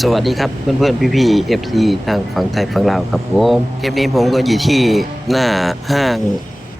สวัสดีครับเพื่อนๆพี่ๆ FC ทางฝั่งไทยฝั่งลาวครับผมคลิปนี้ผมก็อยู่ที่หน้าห้าง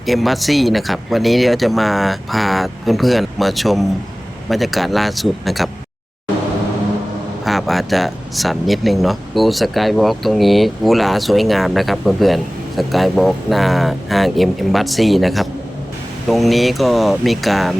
เอ็มบัสซี่นะครับ วันนี้เราจะมาพาเพื่อนๆมาชมบรรยากาศล่าสุดนะครับ ภาพอาจจะสั่นนิดนึงเนาะดูสกายวอล์กตรงนี้หรูหราสวยงามนะครับเพื่อนๆสกายวอล์กหน้าห้างเอ็มเอ็มบัสซี่นะครับ ตรงนี้ก็มีการ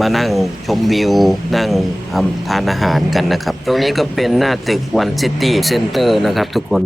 มานั่งชมวิว นั่งทานอาหารกันนะครับ ตรงนี้ก็เป็นหน้าตึกวันซิตี้เซ็นเตอร์นะครับทุกคน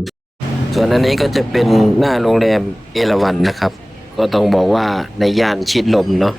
ส่วนอันนี้ก็จะเป็นหน้าโรงแรมเอราวันนะครับ ก็ต้องบอกว่าในย่านชิดลมเนาะ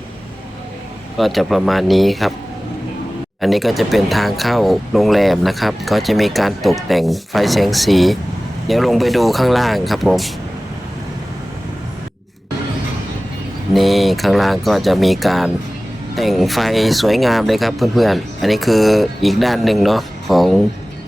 ก็จะประมาณนี้ครับ อันนี้ก็จะเป็นทางเข้าโรงแรมนะครับ ก็จะมีการตกแต่งไฟแสงสี เดี๋ยวลงไปดูข้างล่างครับผม นี่ข้างล่างก็จะมีการแต่งไฟสวยงามเลยครับเพื่อนๆ อันนี้คืออีกด้านหนึ่งเนาะของ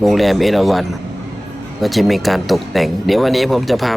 โรงแรมเอราวัน ก็จะมีการตกแต่ง เดี๋ยววันนี้ผมจะพา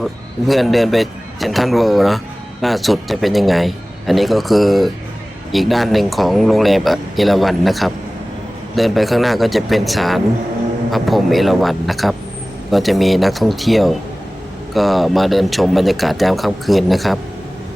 เพื่อนเดินไปเซนทรัลเวิลด์เนาะล่าสุดจะเป็นยังไง อันนี้ก็คืออีกด้านหนึ่งของโรงแรมเอราวันนะครับ เดินไปข้างหน้าก็จะเป็นศาลพระพรหมเอราวันนะครับ ก็จะมีนักท่องเที่ยว ก็มาเดินชมบรรยากาศยามค่ำคืนนะครับ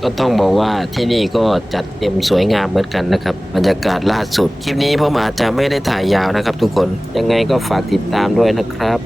ก็ต้องบอกว่าที่นี่ก็จัดเต็มสวยงามเหมือนกันนะครับ บรรยากาศล่าสุด คลิปนี้ผมอาจจะไม่ได้ถ่ายยาวนะครับทุกคนยังไงก็ฝากติดตามด้วยนะครับ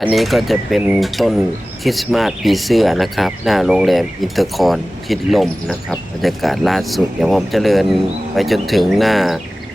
อันนี้ก็จะเป็นต้นคริสต์มาสปีเสื้อนะครับ หน้าโรงแรมอินเตอร์คอนทิดลมนะครับ บรรยากาศล่าสุด เดี๋ยวผมจะเดินไปจนถึงหน้า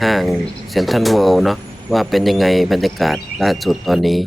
ห้างเซ็นทรัลเวิลด์เนาะว่าเป็นยังไงบรรยากาศล่าสุดตอนนี้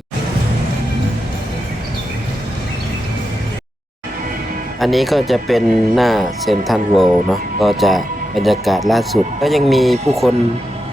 อันนี้ก็จะเป็นหน้าเซนทันเวิลด์เนาะก็จะบรรยากาศล่าสุด ก็ยังมีผู้คน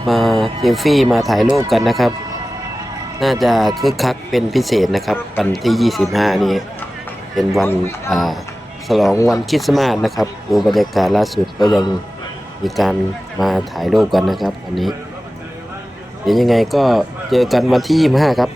มาเซลฟี่มาถ่ายรูปกันนะครับ น่าจะคึกคักเป็นพิเศษนะครับ วันที่ 25 นี้ เป็นวันอ่าฉลองวันคริสต์มาสนะครับ ดูบรรยากาศล่าสุดก็ยังมีการมาถ่ายรูปกันนะครับ วันนี้ เดี๋ยวยังไงก็เจอกันวันที่ 25 ครับ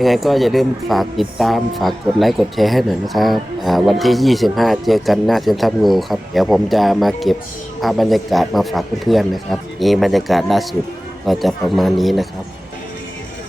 ยังไงก็อย่าลืมฝากติดตามฝากกดไลค์กดแชร์ให้หน่อยนะครับวันที่ 25 เจอกันหน้าเซ็นทรัลเวิลด์ครับ เดี๋ยวผมจะมาเก็บภาพบรรยากาศมาฝากเพื่อนๆนะครับนี่บรรยากาศล่าสุดก็จะประมาณนี้นะครับ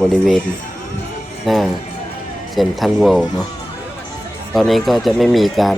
บริเวณหน้าเซ็นทรัลเวิลด์เนาะตอนนี้ก็จะไม่มีการ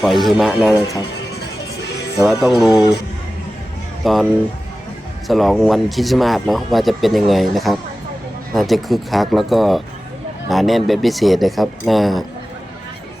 ปล่อยหิมะแล้วนะครับ แต่ว่าต้องดูตอนฉลองวันคริสต์มาสเนาะว่าจะเป็นยังไงนะครับน่าจะคึกคักแล้วก็ หนาแน่นเป็นพิเศษเลยครับ หน้า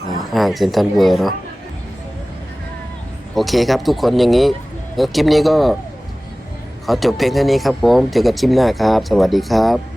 อ่าห้างเซ็นทรัลเวิร์เนาะโอเคครับทุกคนอย่างนี้แล้วคลิปนี้ก็ขอจบเพียงเท่านี้ครับผมเจอกันคลิปหน้าครับ สวัสดีครับ